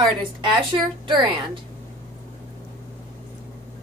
artist Asher Durand.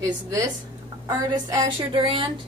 Is this artist Asher Durand?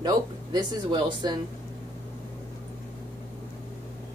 Nope, this is Wilson.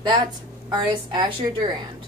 That's artist Asher Durand.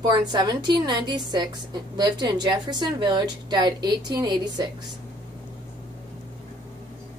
Born 1796, lived in Jefferson Village, died 1886.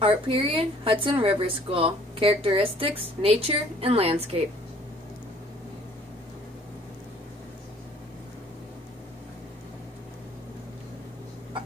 Art period, Hudson River School. Characteristics, nature, and landscape.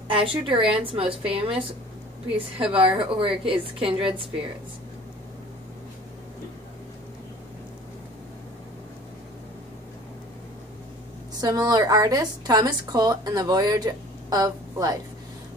Asher Durand's most famous piece of artwork is Kindred Spirits. Similar artists, Thomas Cole and The Voyage of Life.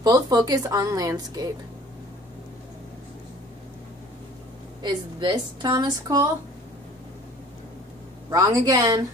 Both focus on landscape. Is this Thomas Cole? Wrong again.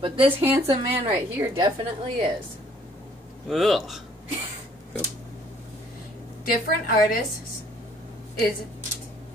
But this handsome man right here definitely is. Ugh. Different artists is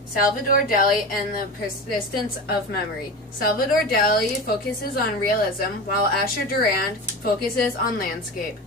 Salvador Dali and the Persistence of Memory. Salvador Dali focuses on realism, while Asher Durand focuses on landscape.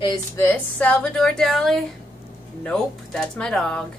Is this Salvador Dali? Nope, that's my dog.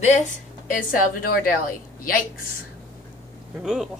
This is Salvador Dali. Yikes. Ugh.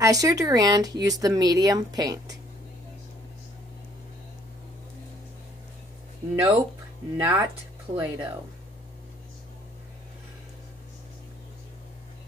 Asher Durand used the medium paint. Nope, not Play-Doh.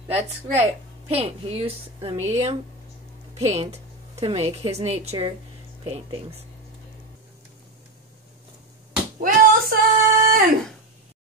That's right, paint. He used the medium paint to make his nature paintings.